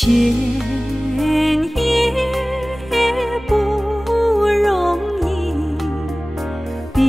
见也不容易，别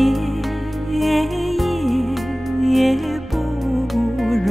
也不容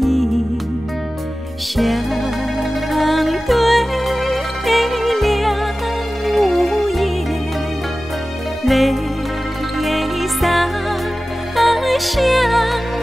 易，相对两无言，泪洒相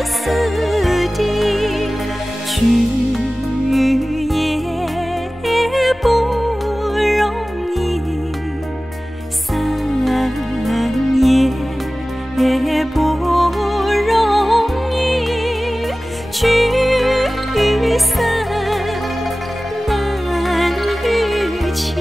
思地。聚散难预期，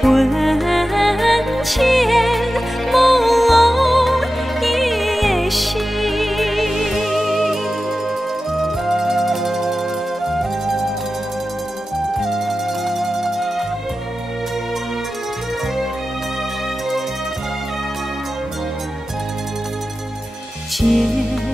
魂牵梦也系。结。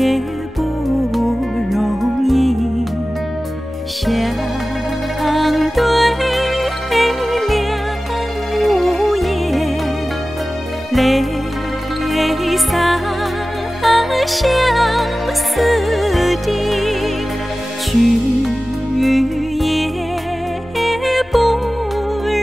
也不容易，相对两无言，泪洒相思地，聚也不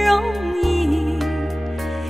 容易，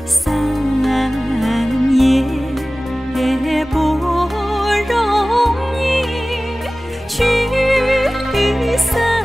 散也不。散